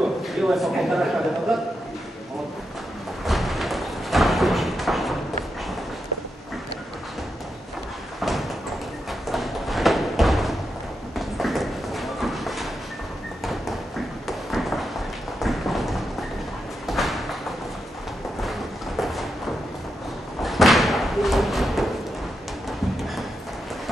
ó, eu essa ponta tá na cadeira da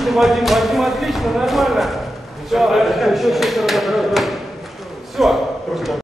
Отлично, Вадим, Вадим, отлично, нормально. Все, еще, еще, еще, все.